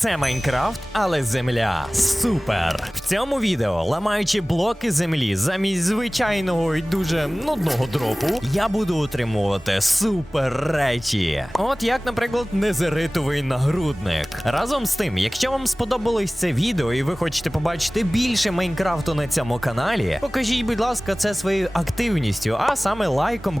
Це Майнкрафт, але земля. Супер! В цьому відео, ламаючи блоки землі замість звичайного і дуже нудного дропу, я буду отримувати супер речі. От як, наприклад, незеритовий нагрудник. Разом з тим, якщо вам сподобалось це відео і ви хочете побачити більше Майнкрафту на цьому каналі, покажіть, будь ласка, це своєю активністю, а саме лайком,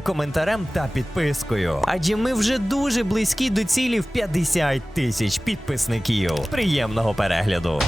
коментарем та підпискою. Адже ми вже дуже близькі до цілі в 50 тисяч підписників. Приємного перегляду.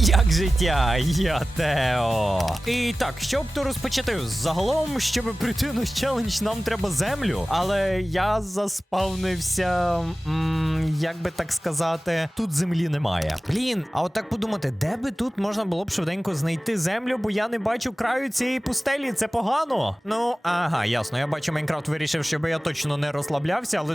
Як життя, я Тео. І так, щоб то розпочати, загалом, щоб прийти на челендж, нам треба землю. Але я заспавнився, м, як би так сказати, тут землі немає. Блін, а от так подумати, де би тут можна було б швиденько знайти землю, бо я не бачу краю цієї пустелі, це погано. Ну, ага, ясно. Я бачу, Майнкрафт вирішив, щоб я точно не розслаблявся, але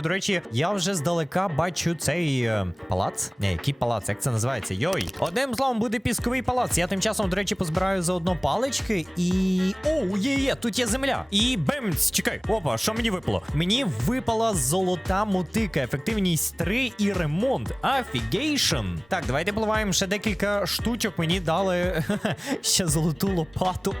до речі, я вже здалека бачу цей е, палац. Не, який палац, як це називається? Йой. Одним словом, буде пісковий палац. Я тим часом, до речі, позбираю заодно палички і. О, є, є, тут є земля. І бемц, чекай, опа, що мені випало? Мені випала золота мотика, ефективність 3 і ремонт. Афігейшн. Так, давайте пливаємо ще декілька штучок. Мені дали ще золоту лопату.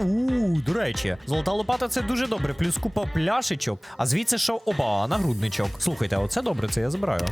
Ууу, до речі, золота лопата це дуже добре. Плюс купа пляшечок. А звідси що? Опа, нагрудничок. Слухайте, оце добре, це я забираю.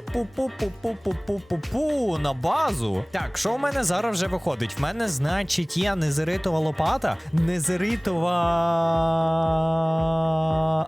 Пу-пу-пу-пу-пу-пу-пу-пу на базу. Так, що в мене зараз вже виходить? В мене, значить, є незеритова лопата, незеритова.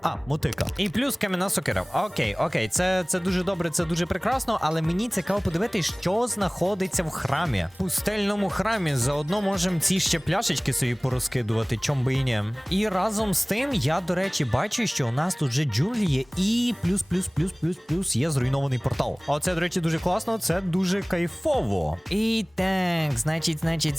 А, мотика. І плюс кам'яна сокира. Окей, окей, це, це дуже добре, це дуже прекрасно, але мені цікаво подивитися, що знаходиться в храмі. В пустельному храмі. Заодно можемо ці ще пляшечки собі порозкидувати, чом би і ні. І разом з тим, я, до речі, бачу, що у нас тут вже джунглі є, і плюс, плюс, плюс, плюс, плюс є зруйнований портал. А це, до речі, дуже класно, це дуже кайфово. І так, значить, значить,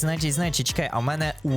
значить, значить, чекай, а в мене. У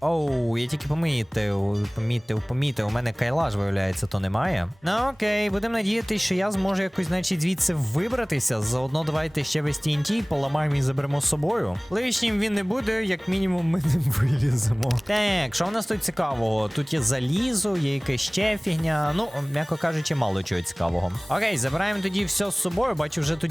оу, я тільки помітив, помітив, помітив. У мене кайлаж, виявляється, то немає. Ну окей, будемо надіятися, що я зможу якось, значить, звідси вибратися. Заодно давайте ще весь TNT поламаємо і заберемо з собою. Лишнім він не буде, як мінімум, ми не виліземо. Так, що в нас тут цікавого? Тут є залізо, є якась ще фігня. Ну, м'яко кажучи, мало чого цікавого. Окей, забираємо тоді все з собою. Бачу, вже тут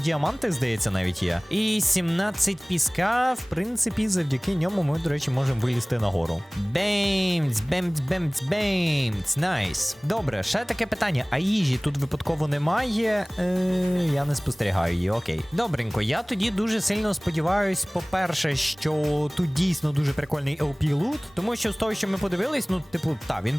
діаманти, здається, навіть є. І 17 піска, в принципі, завдяки ньому ми, до речі, можемо вилізти нагору. Беймц, бемц, бемц, бемц. Найс. Добре, ще таке питання. А їжі тут випадково немає. Е, я не спостерігаю її. Окей. Добренько, я тоді дуже сильно сподіваюсь, по-перше, що тут дійсно дуже прикольний LP лут, тому що з того, що ми подивились, ну, типу, та, він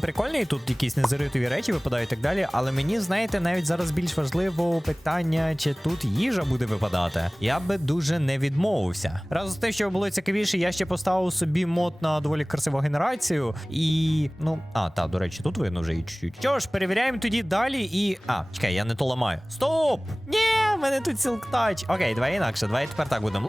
прикольний, тут якісь незаритові речі випадають і так далі. Але мені, знаєте, навіть зараз більш важливо питання, чи тут їжа буде випадати. Я би дуже не відмовився. Разом з тим, що було цікавіше, я ще поставив собі мод на доволі красиву генерацію. І. Ну, а, так, до речі, тут видно вже і чуть-чуть. Що ж, перевіряємо тоді далі і. А, чекай, я не то ламаю. Стоп! Ні, в мене тут сілктач. Окей, давай інакше, давай тепер так будемо.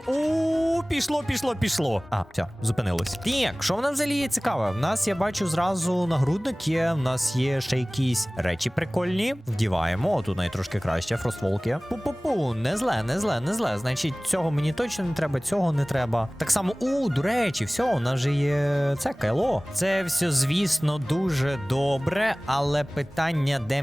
У, пішло, пішло, пішло. А, все, зупинилось. Так, що в нас взагалі є цікаве? В нас я бачу зразу нагрудник є, в нас є ще якісь речі прикольні. Вдіваємо. Тут трошки краще. Фростволки. Пу-пу-пу, не зле, не зле, не зле. Значить, цього мені точно не треба, цього не треба. Так само, у, до речі, все, у нас же є це кайло. Це все, звісно, дуже добре, але питання, де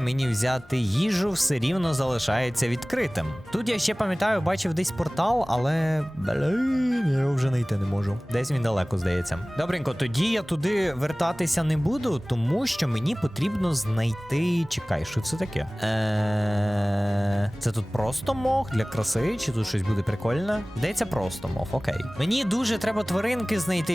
мені взяти їжу, все рівно залишається відкритим. Тут я ще пам'ятаю, бачив десь портал, але блін, я вже знайти не можу. Десь він далеко здається. Добренько, тоді я туди вертатися не буду, тому що мені потрібно знайти. Чекай, що це таке? Е, Це тут просто мох для краси, чи тут щось буде прикольне? Здається, просто мох, окей. Мені дуже треба тваринки знайти.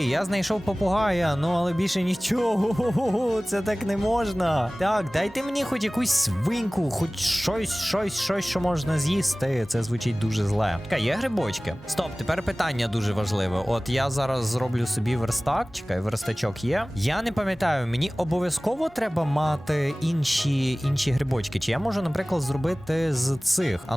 Я знайшов попугая, ну але більше нічого. Це так не можна. Так, дайте мені хоч якусь свинку, хоч щось, щось, щось, що можна з'їсти. Це звучить дуже зле. Чекай, є грибочки. Стоп, тепер питання дуже важливе. От я зараз зроблю собі верстак. Чекай, верстачок є. Я не пам'ятаю, мені обов'язково треба мати інші інші грибочки. Чи я можу, наприклад, зробити з цих? А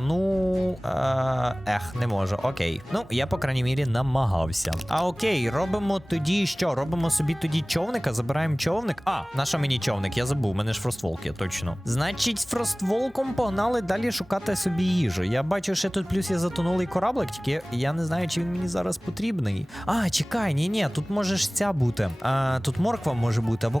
ну. Е, ех, не можу. Окей. Ну, я, по крайній мірі, намагався. А окей, робимо тоді що? Робимо собі тоді човника, забираємо човник. А, на що мені човник? Я забув, у мене ж фростволк є, точно. Значить, з фростволком погнали далі шукати собі їжу. Я бачу, що тут плюс є затонулий кораблик, тільки я не знаю, чи він мені зараз потрібний. А, чекай, ні, ні, тут може ж ця бути. А, тут морква може бути або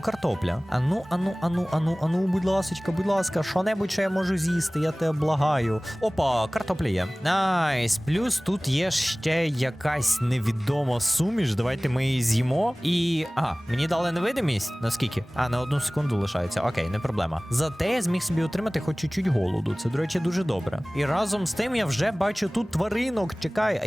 картопля. Ану, ану, ану, ану, ану, будь ласочка, будь ласка, що небудь, що я можу з'їсти, я тебе благаю. Опа, картопля є. Найс. Плюс тут є ще якась невідома суміш. Давайте ми її з'їмо. І. А, мені дали невидимість. Наскільки? А, на одну секунду лишається. Окей, не проблема. Зате я зміг собі отримати хоч чуть-чуть голоду. Це, до речі, дуже добре. І разом з тим я вже бачу тут тваринок. Чекай, а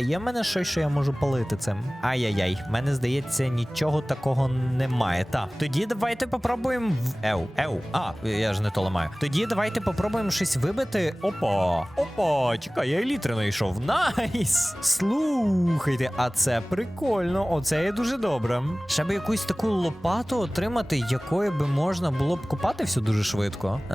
є в мене щось, що я можу палити цим? Ай-яй-яй, мене здається, нічого такого немає. Так, тоді давайте попробуємо в. Еу, еу. А, я ж не то ламаю. Тоді давайте попробуємо щось вибити. Опа! Опа! Чекай, я елітри знайшов. Найс! Слухайте, а це прикольно. Оце є дуже добре. Ще би якусь таку лопату отримати, якою би можна було б копати все дуже швидко. Е,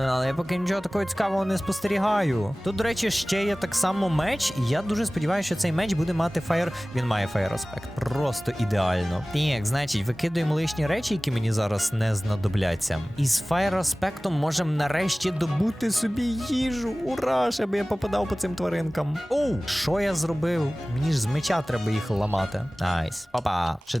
але я поки нічого такого цікавого не спостерігаю. Тут, до речі, ще є так само меч, і я дуже сподіваюся, що цей меч буде мати фаєр. Він має фаєр аспект. Просто ідеально. Так, значить, викидуємо лишні речі, які мені зараз не знадобляться. І з фаєр аспектом можемо нарешті добути собі їжу. Ура! Ще би я попадав по цим тваринкам. Оу, що я зробив? Мені ж з меча треба їх ламати. Найс. Опа. Ще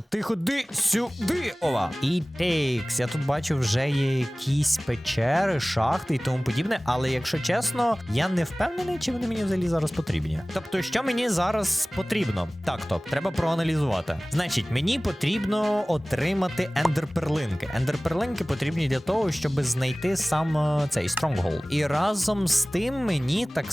ти ходи сюди. Ова. І тейкс. Я тут бачу, вже є якісь печери, шахти і тому подібне. Але якщо чесно, я не впевнений, чи вони мені взагалі зараз потрібні. Тобто, що мені зараз потрібно? Так, то треба проаналізувати. Значить, мені потрібно отримати ендерперлинки. Ендерперлинки потрібні для того, щоб знайти сам е, цей стронгголд. І разом з тим мені так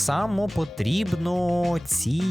само потрібно ці.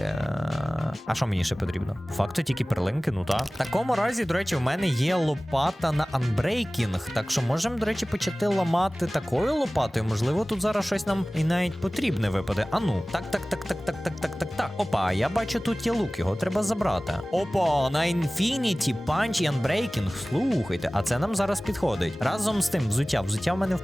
е, А що мені ще потрібно? По Факту тільки перлинки, ну так. В такому разі, до речі, в мене є лопата на анбрейкінг. Так що можемо, до речі, почати ламати такою лопатою. Можливо, тут зараз щось нам і навіть потрібне випаде. А ну, так, так, так, так, так, так, так, так, так. Опа, я бачу, тут є лук, його треба забрати. Опа, на Infinity Punch і Unbreaking. Слухайте, а це нам зараз підходить. Разом з тим, взуття. Взуття в мене, в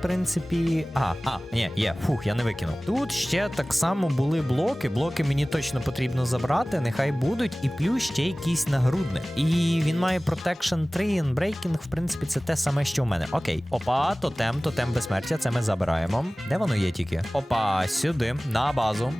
принципі. А, а, ні, є. Фух, я не викинув. Тут ще так само були блоки. Блоки мені точно потрібно забрати, нехай будуть. І плюс ще якийсь нагрудник. І він має Protection 3, Unbreaking, в принципі, це те саме, що в мене. Окей. Опа, тотем, тотем безсмертя, це ми забираємо. Де воно є тільки? Опа, сюди, на базу.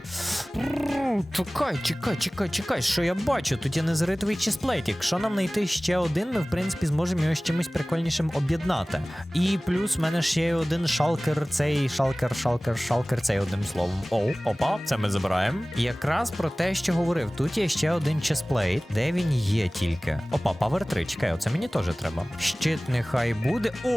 Чекай, чекай, чекай, чекай, що я бачу? Тут є незритовий чесплейт. Якщо нам знайти ще один, ми в принципі зможемо його з чимось прикольнішим об'єднати. І плюс в мене ще є один шалкер, цей шалкер, шалкер, шалкер, цей одним словом. Оу, опа, це ми забираємо. Якраз про те, що говорив, тут є ще один чесплейт, де він є тільки. Опа, павер 3, чекай, оце мені теж треба. Щит нехай буде. О,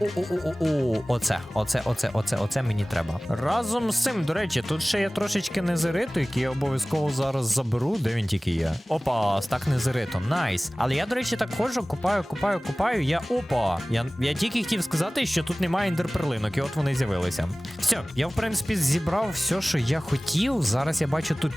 о, о, о, о, оце, оце, оце, оце, оце мені треба. Разом з цим, до речі, тут ще є трошечки незериту, який я обов'язково зараз заберу. Де він тільки є? Опа, стак незериту, найс. Але я, до речі, так ходжу, купаю, купаю, купаю. Я опа. Я, я тільки хотів сказати, що тут немає індерперлинок, і от вони з'явилися. Все, я в принципі зібрав все, що я хотів. Зараз я бачу тут.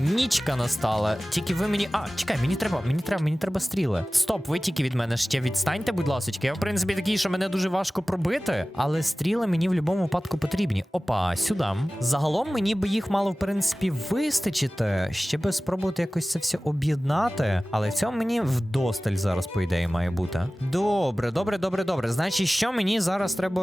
Нічка настала. Тільки ви мені. А, чекай, мені треба, мені треба, мені треба стріли. Стоп, ви тільки від мене ще відстаньте, будь ласка. Я, в принципі, такий, що мене дуже важко пробити, але стріли мені в будь-якому випадку потрібні. Опа, сюди. Загалом мені би їх мало, в принципі, вистачити. Ще би спробувати якось це все об'єднати. Але в цьому мені вдосталь зараз, по ідеї, має бути. Добре, добре, добре, добре. Значить, що мені зараз треба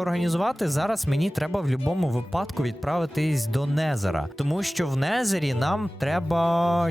організувати? Зараз мені треба в будь-якому випадку відправитись до Незера. Тому що в Незері нам треба.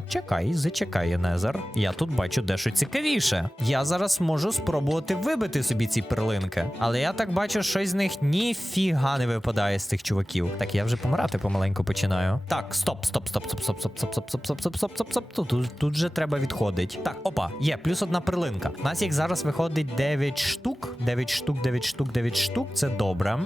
Чекай, зачекай, Незер. Я тут бачу дещо цікавіше. Я зараз можу спробувати вибити собі ці перлинки. Але я так бачу, щось з них ніфіга не випадає з цих чуваків. Так, я вже помирати помаленьку починаю. Так, стоп, стоп, стоп, стоп, стоп, стоп, стоп, стоп, стоп, стоп, стоп, стоп, стоп, стоп. Тут, тут, же треба відходить. Так, опа, є, плюс одна перлинка. У нас їх зараз виходить 9 штук. 9 штук, 9 штук, 9 штук. Це добре.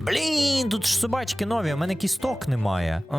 Блін, тут ж собачки нові, у мене кісток немає. Е,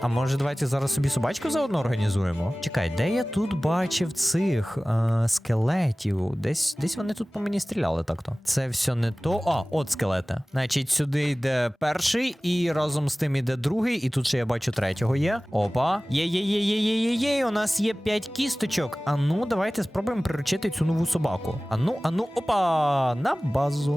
а може, давайте зараз собі собачку заодно організуємо? Чекай, де я тут бачив цих е, скелетів? Десь десь вони тут по мені стріляли так-то. Це все не то. А, от скелети. Значить, сюди йде перший, і разом з тим іде другий, і тут ще я бачу третього є. Опа. Є, є, є, є, є, є, є. У нас є 5 кісточок. А ну, давайте спробуємо приручити цю нову собаку. А ну, а ну, опа! На базу,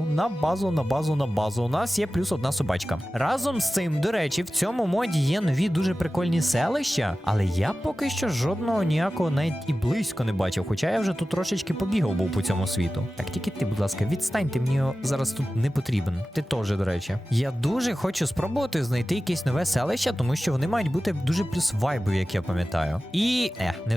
на базу, на базу, на базу. У нас є плюс одна собачка. Разом з цим, до речі, в цьому моді є нові дуже прикольні селища, але я поки що жодного ніякого навіть і близько не бачив, хоча я вже тут трошечки побігав був по цьому світу. Так, тільки ти, будь ласка, відстань, ти мені зараз тут не потрібен. Ти теж, до речі. Я дуже хочу спробувати знайти якесь нове селище, тому що вони мають бути дуже плюс вайбові, як я пам'ятаю. І. Е, не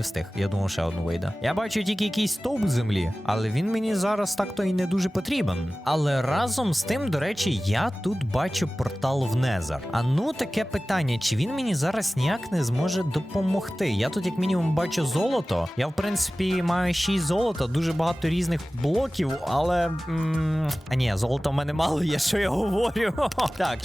встиг. Я думав, ще одну вийде. Я бачу тільки якийсь стовп землі, але він мені зараз так-то і не дуже потрібен. Але разом з тим, до речі, я тут бачу портал в Незер. А ну таке питання: чи він мені зараз ніяк не зможе допомогти? Я тут, як мінімум, бачу золото. Я, в принципі, маю 6 золота, дуже багато різних блоків, але. М а ні, золота в мене мало є, що я говорю. Так,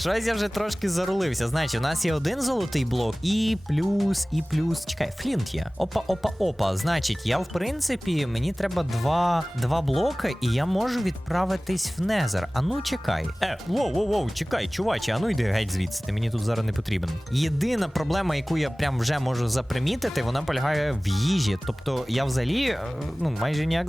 щось я вже трошки зарулився. Значить, у нас є один золотий блок, і плюс, і плюс. Чекай, флінт є. Опа, опа, опа. Значить, я в принципі, мені треба два, два блоки, і я можу відправитись в Незер. А ну чекай. Е, воу, воу, воу, чекай, чуваче, а ну йди геть звідси, ти мені тут зараз не потрібен. Єдина проблема, яку я прям вже можу запримітити, вона полягає в їжі. Тобто я взагалі е, ну майже ніяк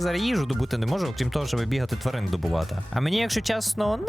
зараз їжу добути не можу, окрім того, щоб бігати тварин добувати. А мені, якщо чесно, ну.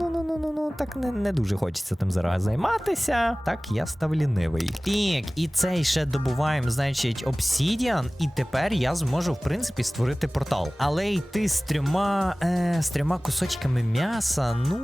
Ну, ну, ну, так не, не дуже хочеться тим зараз займатися. Так, я став лінивий. Так, і цей ще добуваємо, значить, обсідіан, і тепер я зможу, в принципі, створити портал. Але йти з трьома, е, з трьома кусочками м'яса, ну,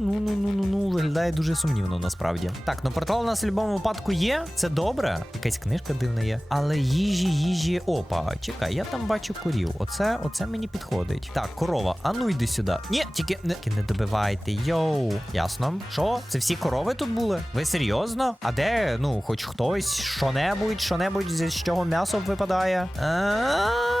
виглядає дуже сумнівно насправді. Так, ну портал у нас в будь-якому випадку є, це добре. Якась книжка дивна є. Але їжі, їжі. Опа, чекай, я там бачу корів. Оце, оце мені підходить. Так, корова, а ну йди сюди. Ні, тільки не, не добивайте. Йоу. Ясно. Що? Це всі корови тут були? Ви серйозно? А де, ну, хоч хтось, що-небудь, що-небудь, з чого м'ясо випадає? А-а-а.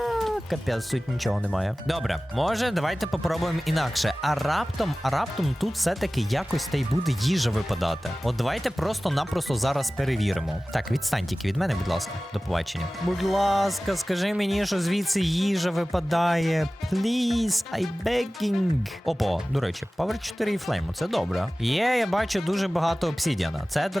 Капець, суть нічого немає. Добре, може, давайте попробуємо інакше. А раптом, а раптом тут все-таки якось та й буде їжа випадати. От давайте просто-напросто зараз перевіримо. Так, відстань тільки від мене, будь ласка. До побачення. Будь ласка, скажи мені, що звідси їжа випадає. Please, I begging. Опа, до речі, Power 4 і Flame, це добре. Є, я бачу дуже багато обсідіана. Це, до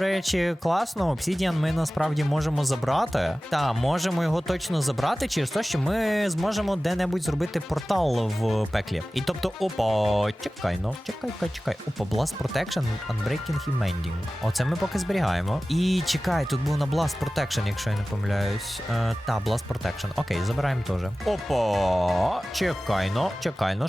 речі, класно. Обсідіан ми насправді можемо забрати. Та, можемо його точно забрати через те, що ми зможемо де-небудь зробити портал в пеклі. І тобто, опа, чекай, ну, чекай, чекай, чекай. Опа, Blast Protection, Unbreaking і Mending. Оце ми поки зберігаємо. І чекай, тут був на Blast Protection, якщо я не помиляюсь. Е, та, Blast Protection. Окей, забираємо теж. Опа, чекай, ну, чекай, ну,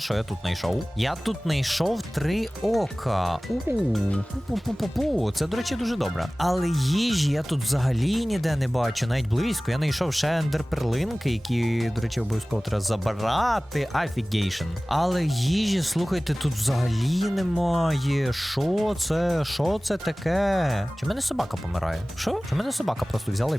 що я тут знайшов? Я тут знайшов три ока. У, пу-пу-пу-пу-пу. Це, до речі, дуже добре. Але їжі я тут взагалі ніде не бачу, навіть близько. Я знайшов ще ендерперлинки, які, до речі, обов'язково треба забирати. Афігейшн. Але їжі, слухайте, тут взагалі немає. Що це? Що це таке? Чи мене собака помирає? Що? Чи мене собака просто взяла і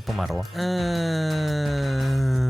померла? Е,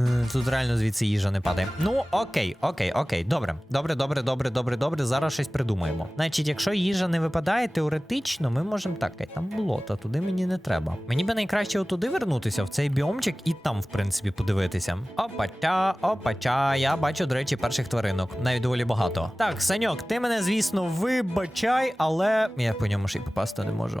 Тут реально звідси їжа не падає. Ну, окей, окей, окей. Добре. Добре, добре, добре, добре, добре. Зараз щось придумаємо. Значить, якщо їжа не випадає, теоретично ми можемо так, там болото, туди мені не треба. Мені би найкраще отуди вернутися, в цей біомчик, і там, в принципі, подивитися. Опача, опача. Я бачу, до речі, перших тваринок. Навіть доволі багато. Так, Саньок, ти мене, звісно, вибачай, але. Я по ньому ще й попасти не можу.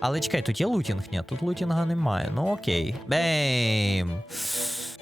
Але чекай, тут є лутінг? Ні, тут лутінга немає. Ну окей. Бейм.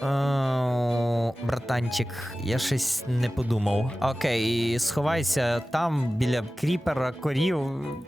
Е, Братанчик, я щось не подумав. Окей, сховайся там біля кріпера, корів.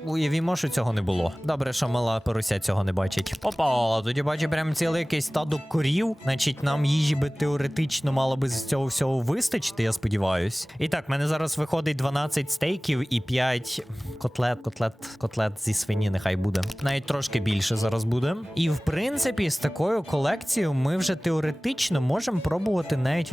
Уявімо, що цього не було. Добре, що мала поруся цього не бачить. Опа, тоді бачу прям ціле якесь стадо корів. Значить, нам їжі би теоретично мало би з цього всього вистачити, я сподіваюсь. І так, в мене зараз виходить 12 стейків і 5 котлет, котлет, котлет зі свині, нехай буде. Навіть трошки більше зараз буде. І в принципі, з такою колекцією ми вже теоретично можемо пробувати навіть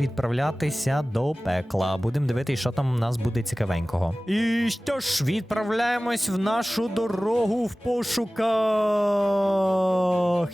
відправлятися до пекла. Будемо дивитися, що там у нас буде цікавенького. І що ж, відправляємось в нашу дорогу в пошуках.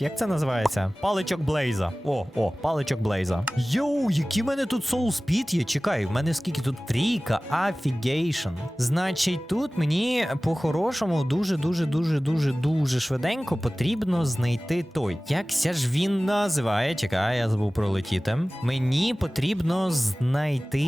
Як це називається? Паличок Блейза. О, о, паличок Блейза. Йоу, які в мене тут соул спід є? Чекай, в мене скільки тут трійка, афігейшн. Значить, тут мені по-хорошому дуже, дуже, дуже, дуже, дуже швиденько потрібно знайти той. Якся ж він називає? Чекай, я забув про пролетіти. Мені потрібно знайти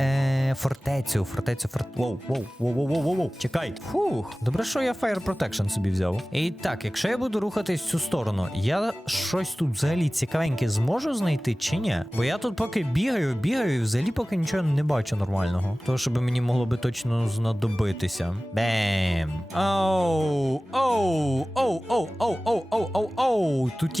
е, фортецю. Фортецю форт. Воу, воу, воу, воу, воу, воу. воу. Чекай. Фух. Добре, що я Fire Protection собі взяв. І так, якщо я буду рухатись в цю сторону, я щось тут взагалі цікавеньке зможу знайти чи ні? Бо я тут поки бігаю, бігаю, і взагалі поки нічого не бачу нормального. Того, щоб мені могло би точно знадобитися. Бем. Оу, Оу, оу, оу, оу, оу, оу, оу, оу. Тут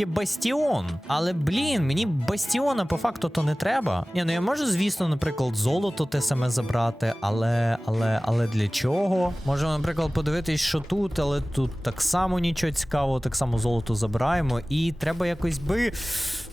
є бастіон. Але блін, мені бастіона по факту то не треба. Ні, ну я можу, звісно, наприклад, золото те саме забрати, але, але, але для чого? Можемо, наприклад, подивитись, що тут, але тут так само нічого цікавого, так само золото забираємо. І треба якось би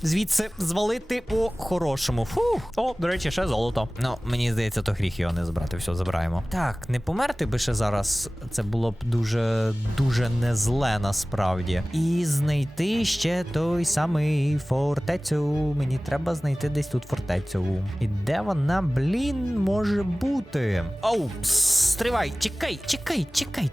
звідси звалити по-хорошому. Фух. О, до речі, ще золото. Ну, мені здається, то гріх його не забрати. Все, забираємо. Так, не померти би ще зараз. Це було б дуже, дуже не зле насправді. І знайти ще той самий фортецю. Мені треба знайти десь тут фортецю. І де вона, блін, може бути? Оу, стривай, чекай, чекай, чекай,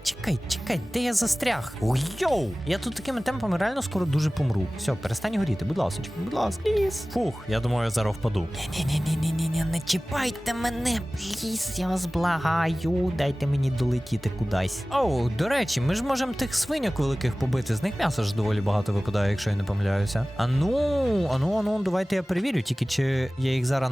чекай, чекай, де я застряг? Ой, йоу! Я тут такими темпами реально скоро дуже помру. Все, перестань горіти, будь ласка, будь ласка, пліз. Фух, я думаю, я зараз впаду. Ні-ні-ні-ні-ні, не чіпайте мене, пліз, я вас благаю. Дайте мені долетіти кудись. Оу, до речі, ми ж можемо тих свиньок великих побити. З них м'яса ж доволі багато випадає, якщо я не помиляюся. А ну, а ну, давайте я перевірю, тільки чи я їх зараз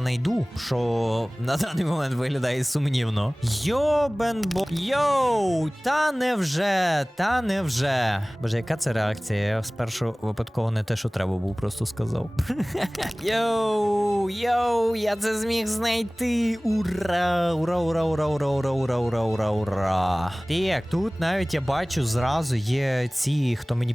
знайду, що на даний момент виглядає сумнівно. Йобен бо. Йоу! Та невже, та невже. Боже, яка це реакція? Я спершу випадково не те, що треба був, просто сказав. Йоу, йоу, я це зміг знайти. Ура! Ура, ура, ура, ура, ура, ура, ура, ура, ура. Так, тут навіть я бачу зразу є ці, хто мені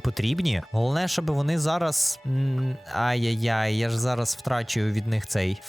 потрібні. Головне, щоб вони зараз. Ай-яй-яй, я ж зараз втрачу від них цей.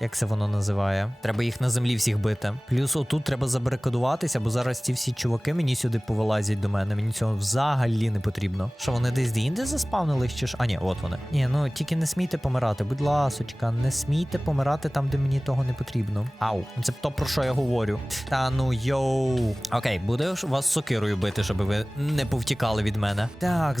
Як це воно називає? Треба їх на землі всіх бити. Плюс отут треба забарикадуватися, бо зараз ці всі чуваки мені сюди повилазять до мене. Мені цього взагалі не потрібно. Що вони десь де заспавнились чи ж? А ні, от вони. Ні, ну тільки не смійте помирати, будь ласочка, не смійте помирати там, де мені того не потрібно. Ау, це то про що я говорю. Та ну йоу. Окей, буде вас сокирою бити, щоб ви не повтікали від мене. Так,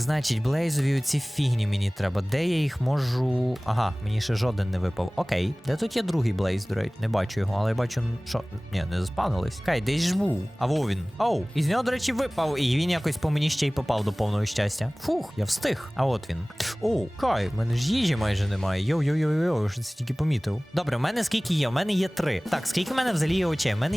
значить, блейзові оці фігні мені треба. Де я їх можу. Ага, мені ще жоден не випав. Окей, де тут є другий блейз, до речі? Не бачу його, але я бачу, що. Ні, не заспавнились. Кай, десь ж був. А во він. Оу, із нього, до речі, випав, і він якось по мені ще й попав до повного щастя. Фух, я встиг. А от він. Оу, Кай, в мене ж їжі майже немає. Йоу-йоу-йоу, що це тільки помітив. Добре, в мене скільки є? У мене є три. Так, скільки в мене взагалі є очей? У мене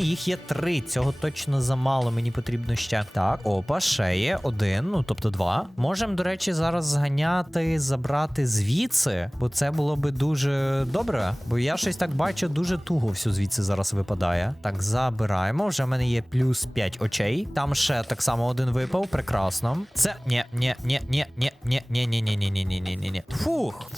їх є три. Цього точно замало, мені потрібно ще. Так, опа, ще є один, ну тобто два. Можемо, до речі, зараз зганяти, забрати звідси, бо це було би дуже добре. Бо я щось так бачу, дуже туго все звідси зараз випадає. Так, забираємо. Вже в мене є плюс 5 очей. Там ще так само один випав. Прекрасно. Це. Ні, ні, ні, ні, ні, ні, ні, ні, ні, ні, ні, ні, ні, ні, ні. Фух,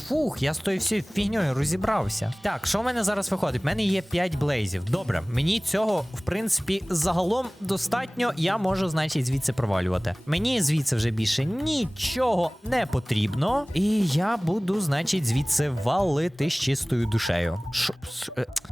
фух, я з тою всією фігньою розібрався. Так, що в мене зараз виходить? В мене є 5 блейзів. Добре, мені цього, в принципі, загалом достатньо. Я можу, значить, звідси провалювати. Мені звідси вже більше нічого не потрібно. І я буду, значить, звідси валити з чистою душею. Е,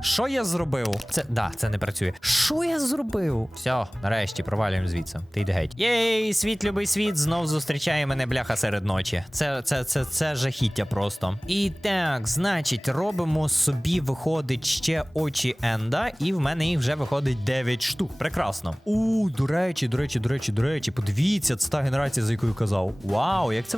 що я зробив? Це да, це не працює. Що я зробив? Все, нарешті провалюємо звідси. Ти йди геть. Єй, світ, любий світ, знов зустрічає мене бляха серед ночі. Це, це, це, це жахіття просто. І так, значить, робимо собі, виходить ще очі Енда, і в мене їх вже виходить 9 штук. Прекрасно. У, до речі, до речі, до речі, до речі, подивіться, це та генерація, за якою казав. Вау, як це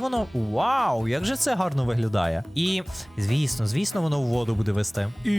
воно? Вау, як же це гарно виглядає. І, звісно, звісно, воно в воду буде вести. І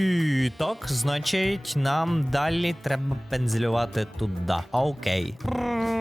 так, значить, нам далі треба пензелювати туди. Окей.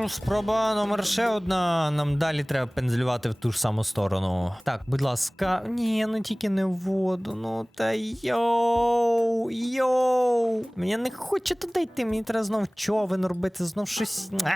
Спроба номер ще одна. Нам далі треба пензелювати в ту ж саму сторону. Так, будь ласка, ні, ну тільки не в воду. Ну та йоу, йоу. Мені не хоче туди йти, мені треба знов човен робити, знов щось. А,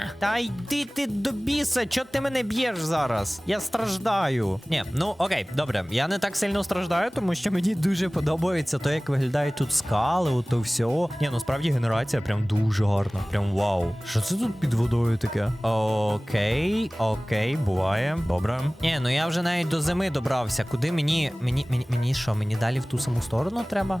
та йди ти до біса, чого ти мене б'єш зараз? Я страждаю. Ні, ну окей, добре. Я не так сильно страждаю, тому що мені дуже подобається то, як виглядають тут скали, ото все. Ні, ну справді генерація прям дуже гарна. Прям вау. Що це тут під водою таке? Окей, окей, буває. Добре. Ні, ну я вже навіть до зими добрався. Куди мені. Мені мені, мені що, мені далі в ту саму сторону треба?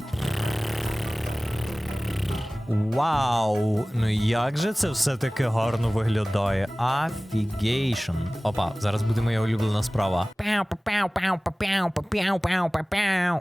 Вау! Ну як же це все таки гарно виглядає? Афігейшн. Опа, зараз буде моя улюблена справа.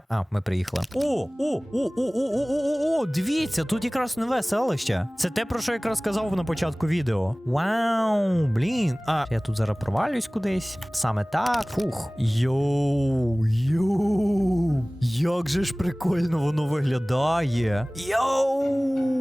А, ми приїхали. О, о, о, о, о, о, о, о, дивіться, тут якраз нове селище. Це те, про що я якраз сказав на початку відео. Вау, блін. А я тут зараз провалюсь кудись. Саме так. Фух. Йоу, йоу. Як же ж прикольно воно виглядає. Йоу.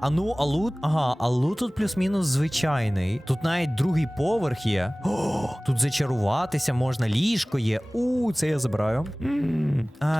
А ну, а лут, ага, а лут тут плюс-мінус звичайний. Тут навіть другий поверх є. О, тут зачаруватися можна, ліжко є. У, це я забираю.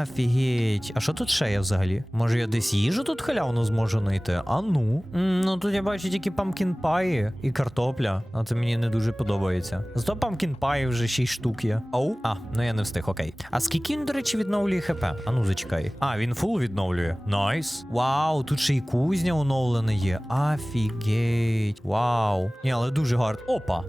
Офігеть. А що тут ще є взагалі? Може я десь їжу тут халявну зможу знайти? А ну. Ну тут я бачу тільки памкін паї і картопля. А це мені не дуже подобається. Зато памкін паї вже 6 штук є. Оу. А, ну я не встиг, окей. А скільки він, до речі, відновлює хп? А ну зачекай. А, він фул відновлює. Найс. Вау, тут ще й кузня оновлена є. Офігеть. Вау. Ні, але дуже гарно. Опа,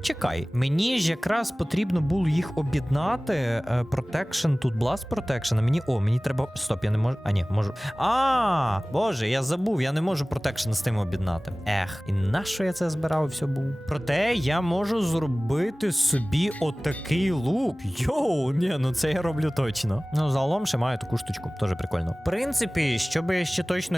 чекай. Мені ж якраз потрібно було їх об'єднати. Protection, тут Blast Protection. А мені. О, мені треба. Стоп, я не можу. А, ні, можу. А, боже, я забув, я не можу Protection з тим об'єднати. Ех, і нащо я це збирав все був? Проте я можу зробити собі отакий лук. Йоу, ні, ну це я роблю точно. Ну, загалом ще маю таку штучку, теж прикольно. В принципі, що би я ще точно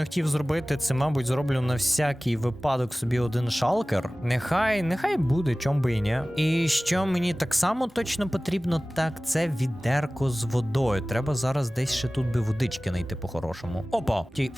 хотів зробити, це, мабуть, зроблю на всякий випадок собі один шалкер. Нехай, нехай буде, чом би і ні. І що мені так само точно потрібно, так це відерко з водою. Треба зараз десь ще тут би водички знайти по-хорошому. Опа! Ті...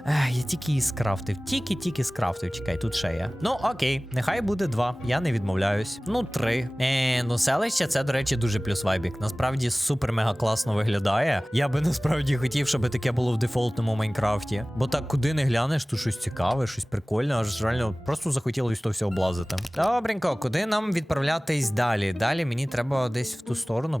Ех, я тільки її скрафтив. Тільки-тільки скрафтив. Чекай, тут ще є. Ну окей, нехай буде два. Я не відмовляюсь. Ну, три. Е, ну селище це, до речі, дуже плюс вайбік. Насправді супер мега класно виглядає. Я би насправді хотів, щоб таке було в дефолтному Майнкрафті. Бо так куди не глянеш, тут щось цікаве, щось прикольне, аж реально просто захотілося то все облазити. Добренько, куди нам відправлятись далі? Далі мені треба десь в ту сторону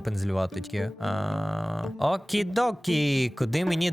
пензлювати тільки. Окі-докі, куди мені.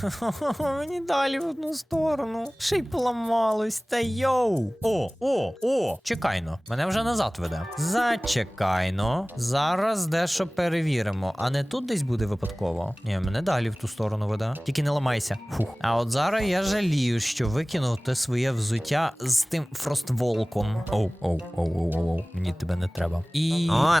мені далі в одну сторону. Ще й поламалось. Та йоу. О, о, о! Чекайно. Мене вже назад веде. Зачекайно. Зараз дещо перевіримо. А не тут десь буде випадково. Ні, мене далі в ту сторону веде. Тільки не ламайся. Фух. А от зараз я жалію, що викинув те своє взуття з тим фростволком. Оу, оу, оу, оу, оу, оу. Мені тебе не треба. І. О,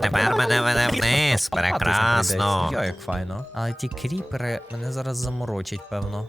тепер мене веде вниз. Прекрасно. Йо, як файно. Але ті кріпери мене зараз заморочать, певно.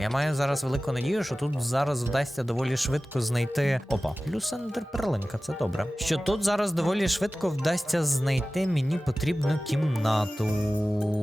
Я маю зараз велику надію, що тут зараз вдасться доволі швидко знайти. Опа, плюс ендерперлинка, це добре. Що тут зараз доволі швидко вдасться знайти мені потрібну кімнату.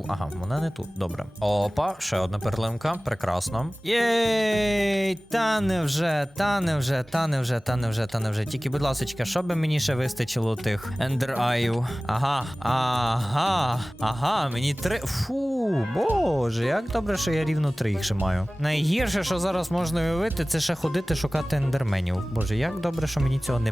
Ага, вона не тут. Добре. Опа, ще одна перлинка. Прекрасно. Єй! Та не вже, та не вже, та не вже, та не вже, та не вже. Тільки, будь ласка, що би мені ще вистачило тих ендер-аїв? Ага, ага, ага, мені три. Фу, боже, як добре, що я рівно три їх ще маю. Найгірше, що зараз можна уявити, це ще ходити шукати ендерменів. Боже, як добре, що мені цього не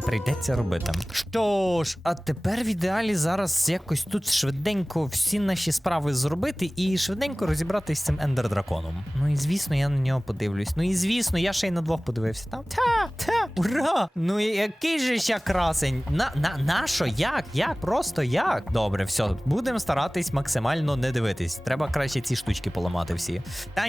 прийдеться робити. Що ж, а тепер в ідеалі зараз якось тут швиденько всі наші справи зробити і швиденько розібратись з цим ендер-драконом. Ну і звісно, я на нього подивлюсь. Ну і звісно, я ще й на двох подивився. Там та, та, ура! Ну який же я красень? На, на, на що? Як? Як? Просто як? Добре, все, будемо старатись максимально не дивитись. Треба краще ці штучки поламати всі. Та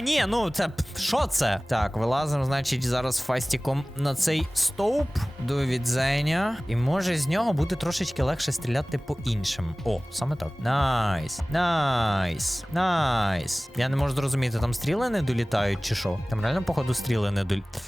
ні, ну це що це? Так, вилазимо, значить, зараз фастіком на цей стовп до відзення. І може з нього буде трошечки легше стріляти по іншим. О, саме так. Найс. Найс. Найс. Я не можу зрозуміти, там стріли не долітають чи що? Там реально, походу, стріли не долітають.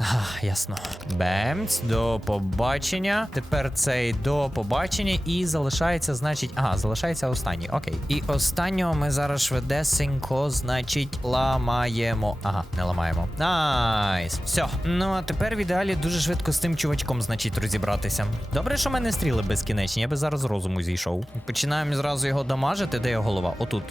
А, ясно. Бемц, до побачення. Тепер цей до побачення. І залишається, значить. Ага, залишається останній. Окей. І останнього ми зараз швидесенько, значить, ламаємо. Ага, не ламаємо. Найс. Все. Ну а тепер в ідеалі дуже швидко з тим чувачком, значить, розібратися. Добре, що в мене стріли безкінечні, я би зараз розуму зійшов. Починаємо зразу його дамажити. Де його голова? Отут.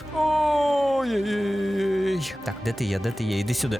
Ой-ой-ой. Так, де ти є? Де ти є? Іди сюди.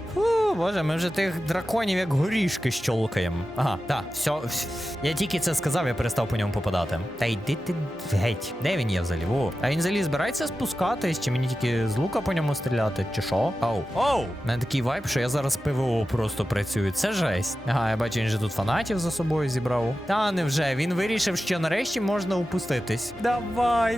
Боже, ми вже тих драконів як горішки щолкаємо. Ага, так, все, вс- Я тільки це сказав, я перестав по ньому попадати. Та йди ти геть. Де він є взагалі? Во. А він взагалі збирається спускатись, чи мені тільки з лука по ньому стріляти, чи що? Оу. Оу! У мене такий вайб, що я зараз ПВО просто працюю. Це жесть. Ага, я бачу, він же тут фанатів за собою зібрав. Та невже, він вирішив, що нарешті можна упуститись. Давай,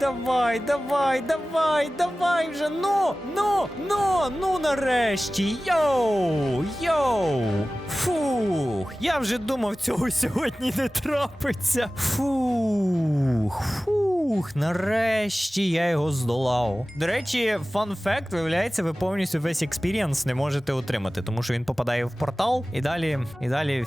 давай, давай, давай, давай вже. Ну, ну, ну, ну нарешті. Йоу! Йоу! Фух! Я вже думав, цього сьогодні не трапиться. Фух! Фух! Нарешті я його здолав. До речі, фан факт, виявляється, ви повністю весь експірієнс не можете отримати, тому що він попадає в портал, і далі, і далі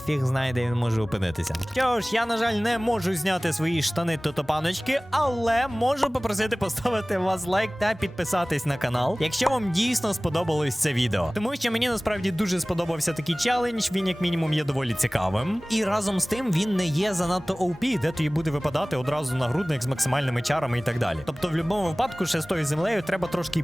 фіг знає, де він може опинитися. Що ж, я, на жаль, не можу зняти свої штани тотопаночки, але можу попросити поставити вас лайк та підписатись на канал, якщо вам дійсно сподобалось це відео. Тому що мені насправді дуже сподобався такий челендж. Він, як мінімум, є доволі цікавим. І разом з тим він не є занадто OP, де тобі буде випадати одразу нагрудник з максимальними чарами і так далі. Тобто, в будь-якому випадку, шестою землею треба трошки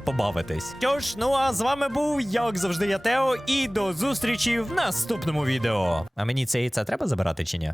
побавитись. Що ж, ну а з вами був, як завжди, я Тео, і до зустрічі в наступному відео. А мені це яйце треба забирати чи ні?